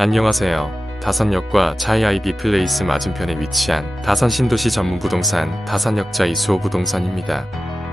안녕하세요. 다산역과 차이아이비 플레이스 맞은편에 위치한 다산 신도시 전문 부동산 다산역자 이수호 부동산입니다.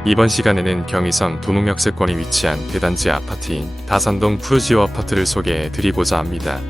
이번 시간에는 경의선 도농역 세권에 위치한 대단지 아파트인 다산동 푸르지오 아파트를 소개해 드리고자 합니다.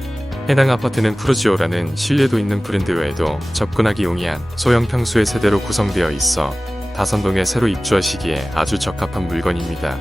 해당 아파트는 푸르지오라는 신뢰도 있는 브랜드 외에도 접근하기 용이한 소형 평수의 세대로 구성되어 있어 다산동에 새로 입주하시기에 아주 적합한 물건입니다.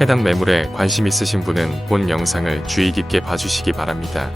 해당 매물에 관심 있으신 분은 본 영상을 주의 깊게 봐주시기 바랍니다.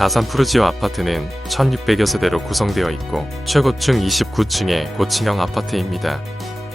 다산 푸르지오 아파트는 1600여 세대로 구성되어 있고 최고층 29층의 고층형 아파트입니다.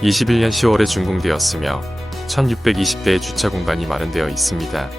21년 10월에 준공되었으며 1620대의 주차 공간이 마련되어 있습니다.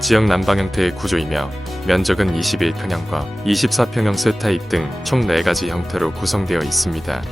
지역 난방 형태의 구조이며 면적은 21평형과 24평형 세 타입 등 총 4가지 형태로 구성되어 있습니다.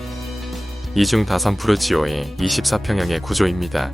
이중 다산 푸르지오의 24평형의 구조입니다.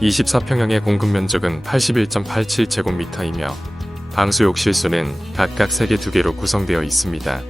24평형의 공급 면적은 81.87제곱미터이며 방수 욕실수는 각각 3개 2개로 구성되어 있습니다.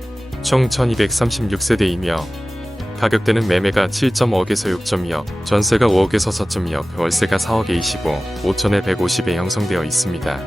총 1236세대이며 가격대는 매매가 7.5억에서 6.2억, 전세가 5억에서 4.2억, 월세가 4억에 25, 5천에 150에 형성되어 있습니다.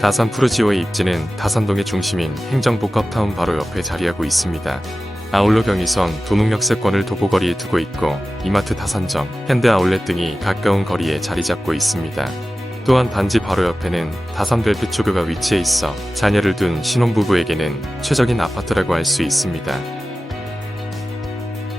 다산 푸르지오의 입지는 다산동의 중심인 행정복합타운 바로 옆에 자리하고 있습니다. 아울러 경의선 도농역세권을 도보거리에 두고 있고 이마트 다산점, 현대 아울렛 등이 가까운 거리에 자리 잡고 있습니다. 또한 단지 바로 옆에는 다산 벨트초교가 위치해 있어 자녀를 둔 신혼부부에게는 최적인 아파트라고 할 수 있습니다.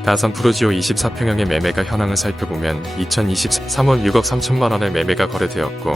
다산 프로지오 24평형의 매매가 현황을 살펴보면 2023월 6억 3천만 원의 매매가 거래되었고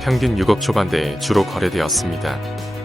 평균 6억 초반대에 주로 거래되었습니다.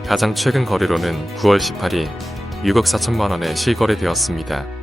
가장 최근 거래로는 9월 18일 6억 4천만 원에 실거래되었습니다.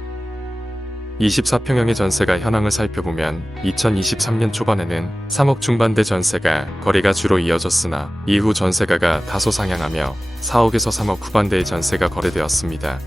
24평형의 전세가 현황을 살펴보면 2023년 초반에는 3억 중반대 전세가 거래가 주로 이어졌으나 이후 전세가가 다소 상향하며 4억에서 3억 후반대의 전세가 거래되었습니다.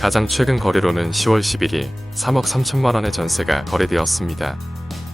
가장 최근 거래로는 10월 11일 3억 3천만 원의 전세가 거래되었습니다.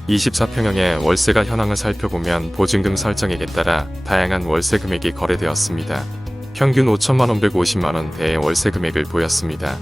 24평형의 월세가 현황을 살펴보면 보증금 설정액에 따라 다양한 월세 금액이 거래되었습니다. 평균 5천만 원 150만 원대의 월세 금액을 보였습니다.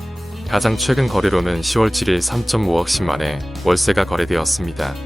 가장 최근 거래로는 10월 7일 3.5억 10만에 월세가 거래되었습니다.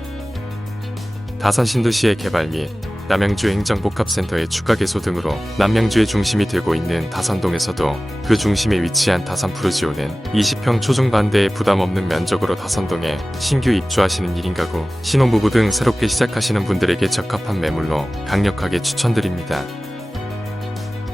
다산 신도시의 개발 및 남양주 행정복합센터의 추가 개소 등으로 남양주의 중심이 되고 있는 다산동에서도 그 중심에 위치한 다산 푸르지오는 20평 초중반대의 부담 없는 면적으로 다산동에 신규 입주하시는 1인 가구, 신혼부부 등 새롭게 시작하시는 분들에게 적합한 매물로 강력하게 추천드립니다.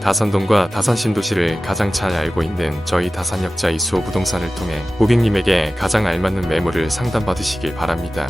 다산동과 다산신도시를 가장 잘 알고 있는 저희 다산역자 이수호 부동산을 통해 고객님에게 가장 알맞는 매물을 상담받으시길 바랍니다.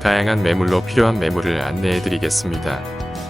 다양한 매물로 필요한 매물을 안내해 드리겠습니다.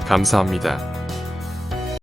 감사합니다.